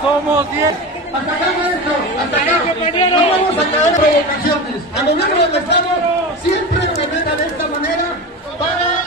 Somos 10. Hasta acá, maestro. Hasta acá. No vamos a caer en provocaciones. Al gobierno del Estado siempre comenta de esta manera para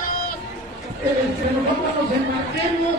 eh, que nosotros nos embarquemos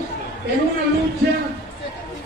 en una lucha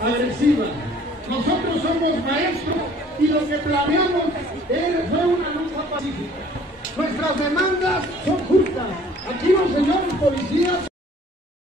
agresiva. Nosotros somos maestros y lo que planeamos es- fue una lucha pacífica. Nuestras demandas son justas. Aquí los señores policías